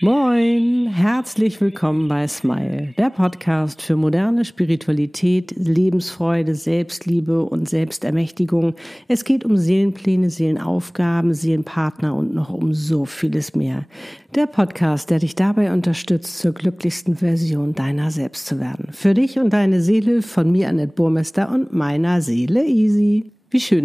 Moin, herzlich willkommen bei Smile, der Podcast für moderne Spiritualität, Lebensfreude, Selbstliebe und Selbstermächtigung. Es geht um Seelenpläne, Seelenaufgaben, Seelenpartner und noch um so vieles mehr. Der Podcast, der dich dabei unterstützt, zur glücklichsten Version deiner selbst zu werden. Für dich und deine Seele von mir, Annette Burmester und meiner Seele Easy. Wie schön,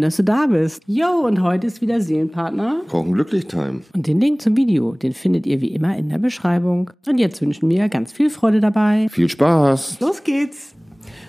dass du da bist. Jo, und heute ist wieder Seelenpartner. Kochen glücklich Time. Und den Link zum Video, den findet ihr wie immer in der Beschreibung. Und jetzt wünschen wir ganz viel Freude dabei. Viel Spaß. Los geht's.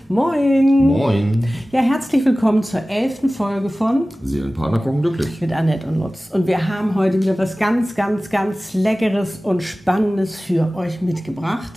Moin. Moin. Ja, herzlich willkommen zur elften Folge von Seelenpartner kochen glücklich. mit Annette und Lutz. Und wir haben heute wieder was ganz, ganz, ganz Leckeres und Spannendes für euch mitgebracht.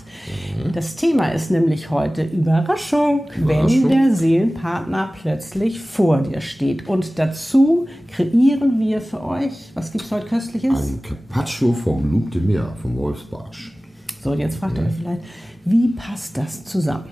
Das Thema ist nämlich heute Überraschung, wenn Überraschung. der Seelenpartner plötzlich vor dir steht. Und dazu kreieren wir für euch, was gibt's heute Köstliches? Ein Carpaccio vom Loup de Meer, vom Wolfsbarsch. So, und jetzt fragt ihr euch vielleicht, wie passt das zusammen?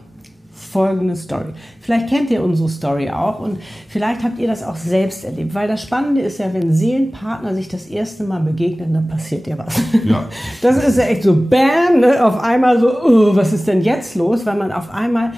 Folgende Story. Vielleicht kennt ihr unsere Story auch und vielleicht habt ihr das auch selbst erlebt, weil das Spannende ist ja, wenn Seelenpartner sich das erste Mal begegnen, dann passiert ja was. Ja. Das ist ja echt so, bam, ne, auf einmal so, oh, was ist denn jetzt los, weil man auf einmal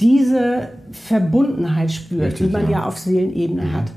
diese Verbundenheit spürt, Richtig, die man ja, ja. auf Seelenebene hat.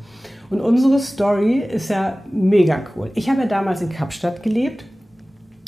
Und unsere Story ist ja mega cool. Ich habe ja damals in Kapstadt gelebt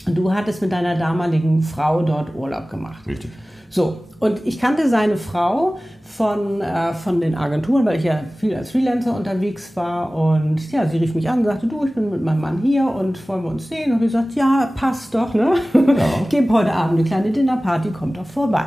und du hattest mit deiner damaligen Frau dort Urlaub gemacht. Richtig. So, und ich kannte seine Frau von, äh, von den Agenturen, weil ich ja viel als Freelancer unterwegs war. Und ja, sie rief mich an und sagte, du, ich bin mit meinem Mann hier und wollen wir uns sehen? Und ich gesagt, ja, passt doch, ne? Ich gebe heute Abend eine kleine Dinnerparty, kommt doch vorbei.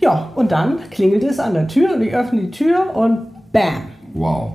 Ja, und dann klingelte es an der Tür und ich öffne die Tür und bam! Wow.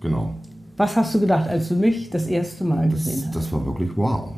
Genau. Was hast du gedacht, als du mich das erste Mal gesehen Das, hast? das war wirklich wow.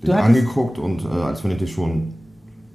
Du Dich hattest- angeguckt und äh, als wenn ich dich schon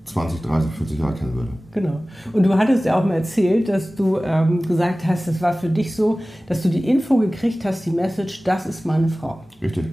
20, 30, 40 Jahre kennen würde. Genau. Und du hattest ja auch mal erzählt, dass du ähm, gesagt hast, es war für dich so, dass du die Info gekriegt hast, die Message, das ist meine Frau. Richtig.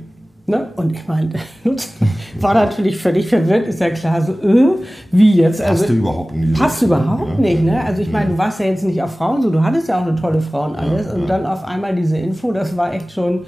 Ne? Und ich meine, war natürlich völlig verwirrt, ist ja klar, so, äh, wie jetzt? Also, Passte überhaupt diese Passt überhaupt ja. nicht, ne? Also ich meine, du warst ja jetzt nicht auf Frauen so, du hattest ja auch eine tolle Frau und alles. Ja, und dann auf einmal diese Info, das war echt schon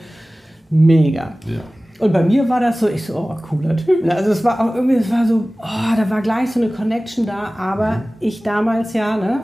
mega. Ja. Und bei mir war das so, ich so, oh, cooler Typ. ne? Also es war auch irgendwie, es war so, oh, da war gleich so eine Connection da, aber ich damals ja, ne?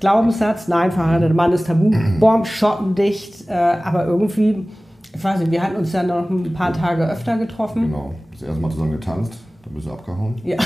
Glaubenssatz, nein, verheirateter Mann ist tabu, Bomb, schottendicht, äh, aber irgendwie, ich weiß nicht, wir hatten uns dann noch ein paar Tage öfter getroffen. Genau. Das erste Mal zusammen getanzt, dann bist du abgehauen. Ja.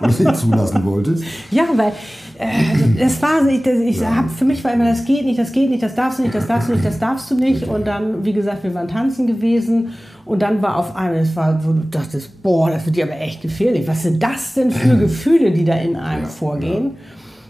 Weil du nicht zulassen wolltest. Ja, weil äh, das war, ich, ich hab, für mich war immer, das geht nicht, das geht nicht, das darfst du nicht, das darfst du nicht, das darfst du nicht. Und dann, wie gesagt, wir waren tanzen gewesen und dann war auf einmal, es war, wo du dachtest, boah, das wird dir aber echt gefährlich. Was sind das denn für Gefühle, die da in einem Ja, vorgehen?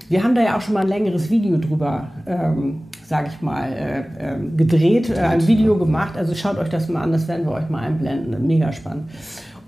Wir haben da ja auch schon mal ein längeres Video drüber, ähm, sage ich mal, äh, ähm, gedreht, äh, ein Video gemacht. Also schaut euch das mal an, das werden wir euch mal einblenden. Mega spannend.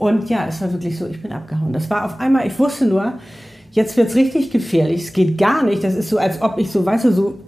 Und ja, es war wirklich so, ich bin abgehauen. Das war auf einmal, ich wusste nur, jetzt wird es richtig gefährlich. Es geht gar nicht. Das ist so, als ob ich so, weißt du, so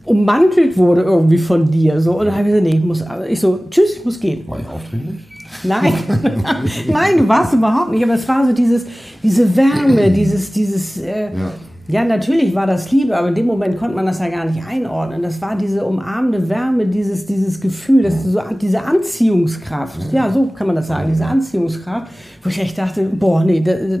ummantelt wurde irgendwie von dir. So. Und dann habe ich gesagt, nee, ich muss, ich so, tschüss, ich muss gehen. War ich aufdringlich? Nein, nein, du warst überhaupt nicht. Aber es war so dieses, diese Wärme, dieses, dieses. Äh, ja. Ja. natürlich war das Liebe, aber in dem Moment konnte man das ja gar nicht einordnen. Das war diese umarmende Wärme, dieses, dieses Gefühl, dass du so, diese Anziehungskraft. Ja, so kann man das sagen, diese Anziehungskraft, wo ich echt dachte, boah, nee, das,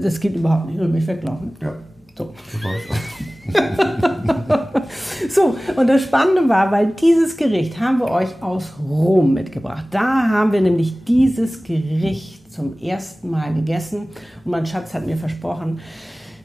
das geht überhaupt nicht, ich will mich weglaufen. Ja. So. So, und das Spannende war, weil dieses Gericht haben wir euch aus Rom mitgebracht. Da haben wir nämlich dieses Gericht zum ersten Mal gegessen. Und mein Schatz hat mir versprochen,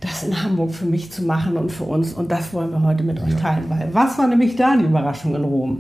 das in Hamburg für mich zu machen und für uns. Und das wollen wir heute mit euch Ja. teilen. Weil was war nämlich da die Überraschung in Rom?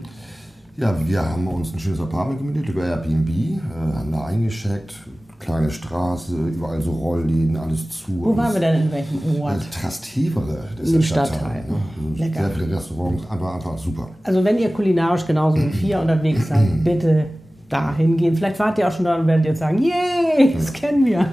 Ja, wir haben uns ein schönes Apartment gemietet über Airbnb, äh, haben da eingecheckt, kleine Straße, überall so Rollläden, alles zu. Wo waren wir denn in welchem Ort? Äh, Trastevere, das ist der Stadtteil. Ne? Also Lecker. Sehr viele Restaurants, aber einfach super. Also wenn ihr kulinarisch genauso wie wir unterwegs seid, bitte dahin gehen. Vielleicht wart ihr auch schon da und werdet jetzt sagen, yay, das kennen wir.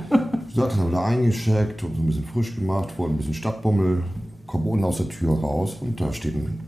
Gesagt, haben wir da eingecheckt und so ein bisschen frisch gemacht, wollten ein bisschen Stadtbummel, kommen unten aus der Tür raus und da steht ein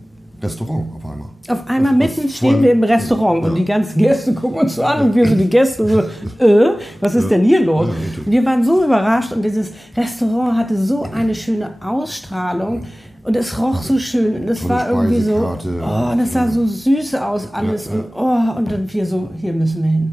Restaurant auf einmal. Auf einmal Was- mitten stehen wir im Restaurant und die ganzen Gäste gucken uns so an und wir so die Gäste so, äh, was ist denn hier los? Ja. Und wir waren so überrascht und dieses Restaurant hatte so eine schöne Ausstrahlung und es roch so schön und es war irgendwie so, oh, es sah so süß aus alles Ja, ja. und oh, und dann wir so, hier müssen wir hin.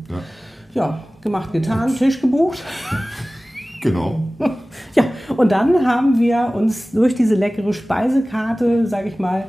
Ja. ja, gemacht, getan, Tisch gebucht. Genau. Ja, und dann haben wir uns durch diese leckere Speisekarte, sage ich mal,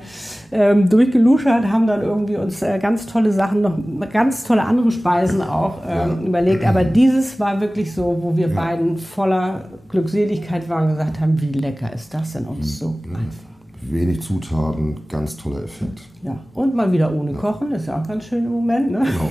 ähm, durchgeluschert, haben dann irgendwie uns äh, ganz tolle Sachen, noch ganz tolle andere Speisen auch ähm, Ja. überlegt. Aber dieses war wirklich so, wo wir beiden voller Glückseligkeit waren und gesagt haben, wie lecker ist das denn und so einfach. Wenig Zutaten, ganz toller Effekt. Ja, und mal wieder ohne Kochen, ist ja auch ganz schön im Moment. Ne? Genau.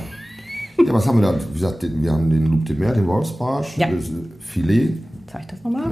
Ja, was haben wir da? Wie gesagt, wir haben den Loup de Mer, den Wolfsbarsch, Ja. das Filet. Zeig das nochmal.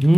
Ja.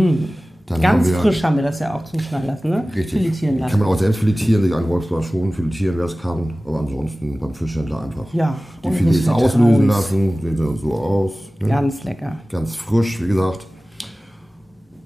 Dann Ganz haben wir, frisch haben wir das ja auch zuschneiden lassen, ne? Richtig. Filetieren lassen. Kann man auch selbst filetieren, sich einen Wolfsbarsch schon filetieren, wer es kann. Aber ansonsten beim Fischhändler einfach Ja, die und Filets auslösen Eis. lassen. Sieht ja so aus. Ne? Ganz lecker. Ganz frisch, wie gesagt.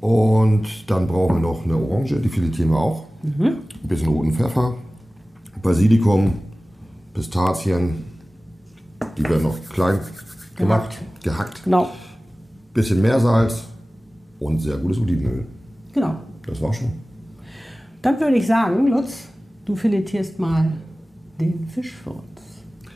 Und dann brauchen wir noch eine Orange, die filetieren wir auch. Mhm. Ein bisschen roten Pfeffer, Basilikum, Pistazien. Die werden noch klein gemacht, gehackt. Genau, Bisschen Meersalz und sehr gutes Olivenöl. genau. Das war schon. Dann würde ich sagen, Lutz, du filetierst mal den Fisch für uns.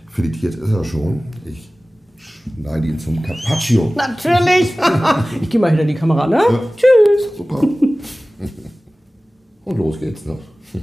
Filetiert ist er schon. Ich schneide ihn zum Carpaccio. Natürlich! ich gehe mal hinter die Kamera, ne? Tschüss! Super. Und los geht's. Ne?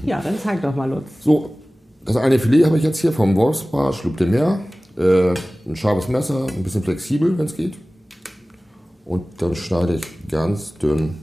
Ja, dann zeig doch mal, Lutz. So, das eine Filet habe ich jetzt hier vom Wolfsbarsch Loup de Mer. Äh, ein scharfes Messer, ein bisschen flexibel, wenn es geht. Und dann schneide ich ganz dünn.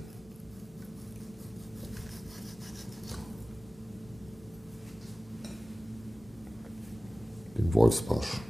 Den Wolfsbarsch.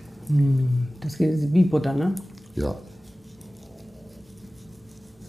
Das geht wie Butter, ne? Ja.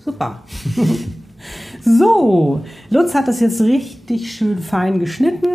Super. So, Lutz hat das jetzt richtig schön fein geschnitten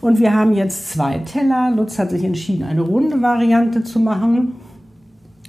und wir haben jetzt zwei Teller. Lutz hat sich entschieden, eine runde Variante zu machen.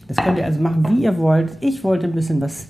Das könnt ihr also machen, wie ihr wollt. Ich wollte ein bisschen was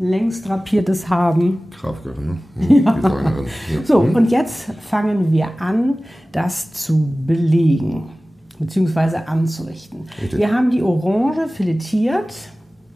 längs drapiertes haben. Kraftgerin, ne? Hm, Designerin. Ja. So, und jetzt fangen wir an, das zu belegen, beziehungsweise anzurichten. Richtig. Wir haben die Orange filetiert.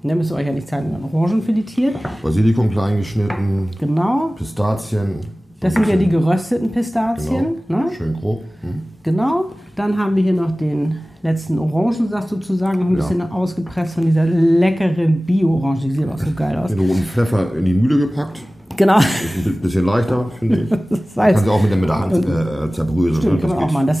Ne, müsst ihr euch ja nicht zeigen, sondern Orangen filetiert. Basilikum klein geschnitten, Genau. Pistazien. Das sind ja die gerösteten Pistazien. Genau. Ne? Schön grob. Hm. Genau. Dann haben wir hier noch den letzten Orangensaft sozusagen, noch ein Ja. bisschen ausgepresst von dieser leckeren Bio-Orange. Die sieht auch so geil aus. Den roten Pfeffer in die Mühle gepackt. Genau. Ist ein bisschen leichter, finde ich. Das heißt, Kann sie auch mit der, mit der Hand äh, zerbröseln. Stimmt, ne? kann man auch machen. Das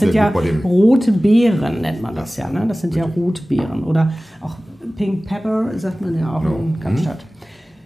sind ja rote Beeren, nennt man das ja. Ne? Das sind ja rote Beeren. Oder auch Pink Pepper, sagt man ja auch Genau. in Kapstadt.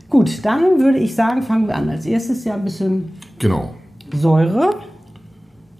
Gut, dann würde ich sagen, fangen wir an. Als erstes ja ein bisschen Genau. Säure.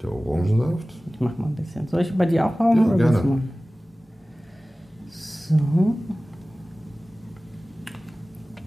Der Orangensaft. Ich mach mal ein bisschen. Soll ich bei dir auch hauen? Ja, oder gerne. mal? So.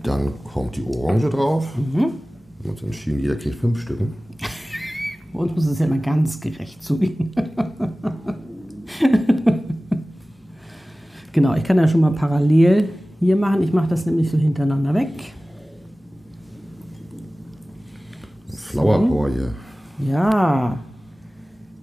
Dann kommt die Orange drauf. Mhm. Wir haben uns entschieden, jeder kriegt fünf Stücken. Bei uns muss es ja immer ganz gerecht zugehen. genau, ich kann ja schon mal parallel hier machen. Ich mache das nämlich so hintereinander weg. Flower Power hier. Ja.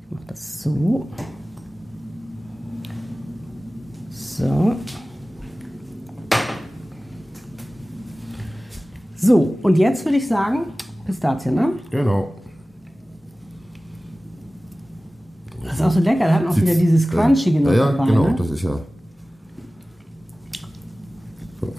Ich mache das so. So. So, und jetzt würde ich sagen, Pistazien, ne? Genau. Das ist auch so lecker, da hat man auch wieder dieses Crunchige noch ja, ja, dabei. genau, ne? das ist ja. So.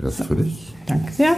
Das ist für dich. Danke sehr.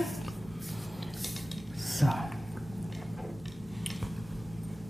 So.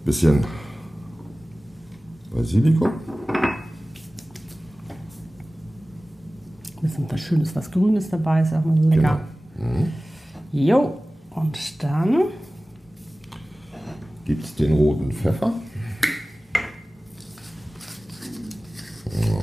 Bisschen Basilikum. Bisschen was Schönes, was Grünes dabei, ist auch mal so lecker. Genau. Jo, und dann Gibt es den roten Pfeffer. Oh,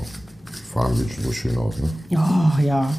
Farben sieht schon so schön aus, ne? Oh ja.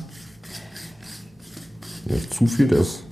Nicht zu viel, das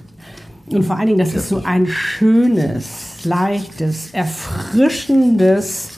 Und vor allen Dingen, das ist so ein schönes, leichtes, erfrischendes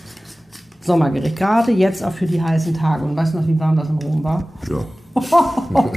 Sommergericht. Gerade jetzt auch für die heißen Tage. Und weißt du noch, wie warm das in Rom war? ja.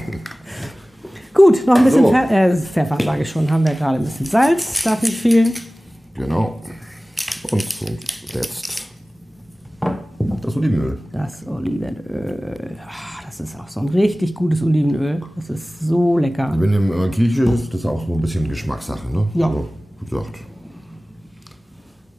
Gut, noch ein bisschen So. Pfe äh, Pfeffer, sage ich schon. Haben wir gerade ein bisschen Salz, darf nicht fehlen. Genau. Und zuletzt das Olivenöl. Das Olivenöl. Ah, Das ist auch so ein richtig gutes Olivenöl. Das ist so lecker. Wenn im äh, Griechisch ist, das ist auch so ein bisschen Geschmackssache, ne? Ja. Also, wie gesagt.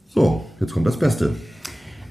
So, jetzt kommt das Beste.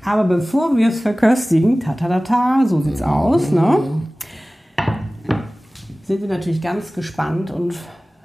Aber bevor wir es verköstigen, ta ta ta ta, so sieht's aus, ne? Sind wir natürlich ganz gespannt und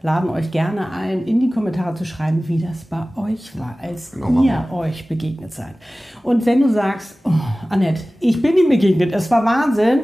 laden euch gerne ein, in die Kommentare zu schreiben, wie das bei euch war, als Genau, ihr euch begegnet seid. Und wenn du sagst, oh, Annette, ich bin ihm begegnet, es war Wahnsinn,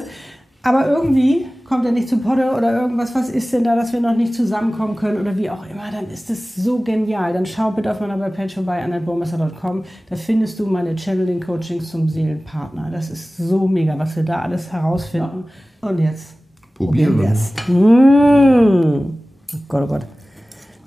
aber irgendwie kommt er nicht zu Potte oder irgendwas, was ist denn da, dass wir noch nicht zusammenkommen können oder wie auch immer, dann ist es so genial. Dann schau bitte auf meiner Page vorbei, annetteburmesser.com, da findest du meine Channeling-Coachings zum Seelenpartner. Das ist so mega, was wir da alles herausfinden. Und jetzt Probieren. wir es. Mmh. Oh Gott, oh Gott.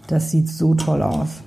Das sieht so toll aus.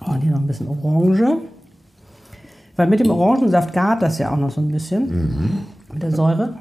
Oh, und hier noch ein bisschen Orange. Weil mit dem Orangensaft gart das ja auch noch so ein bisschen. Mit der Säure.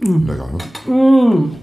Lecker, ne? Mm.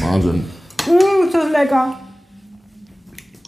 Wahnsinn. Mmh, ist das lecker.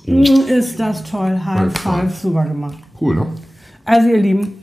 Mmh, ist das toll. High. Super gemacht. Cool, ne? Also ihr Lieben,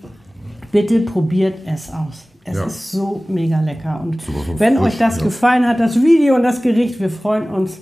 bitte probiert es aus. Es Ja. ist so mega lecker. Und wenn frisch, euch das ja. gefallen hat, das Video und das Gericht, wir freuen uns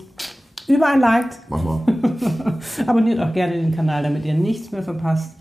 über ein Like. Mach mal. Abonniert auch gerne den Kanal, damit ihr nichts mehr verpasst.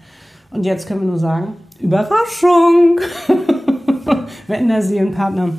Und jetzt können wir nur sagen, Überraschung! wenn der Seelenpartner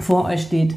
vor euch steht,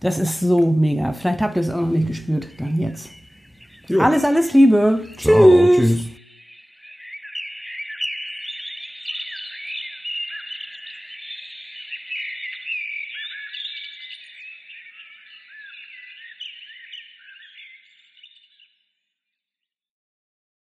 das ist so mega. Vielleicht habt ihr es auch noch nicht gespürt, dann jetzt. Jo. Alles, alles Liebe. Ciao, tschüss.